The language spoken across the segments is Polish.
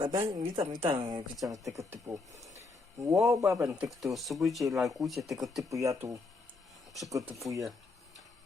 Witam, witam, witam tego typu. Ło, beben, tego typu, subujcie, lajkujcie tego typu, ja tu przygotowuję.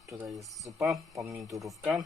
Tutaj jest zupa, pomidorówka,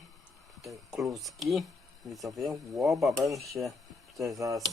tutaj kluski, widzowie, ło, beben się tutaj zaraz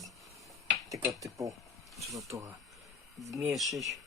tego typu trochę zmniejszyć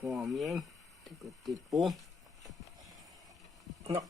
płomień tego typu. No,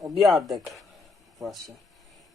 obiadek właśnie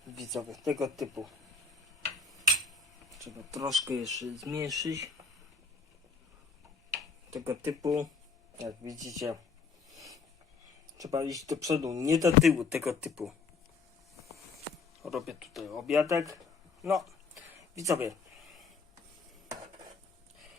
widzowie tego typu. Trzeba troszkę jeszcze zmniejszyć. Tego typu, jak widzicie, trzeba iść do przodu, nie do tyłu tego typu. Robię tutaj obiadek. No, widzowie.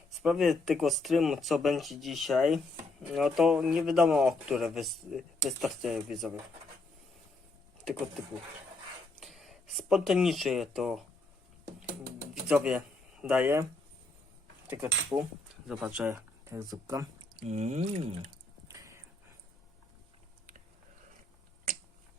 W sprawie tego streamu, co będzie dzisiaj, no to nie wiadomo, o które wys- wystartuje widzowie. Tego typu spontanicznie to widzowie daje tego typu. Zobaczę jak zupka. Mmm.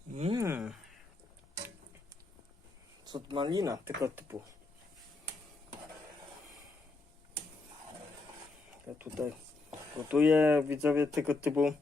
Mmm. Sod malina tego typu. Ja tutaj gotuję widzowie tego typu.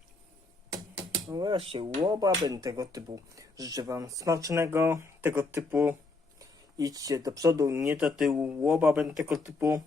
No właśnie, łobabem tego typu. Życzę Wam smacznego tego typu. Idźcie do przodu, nie do tyłu. Łobabem tego typu.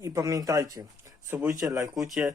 I pamiętajcie, subujcie, lajkujcie,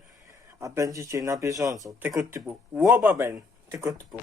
a będziecie na bieżąco tego typu. Łobabem tego typu.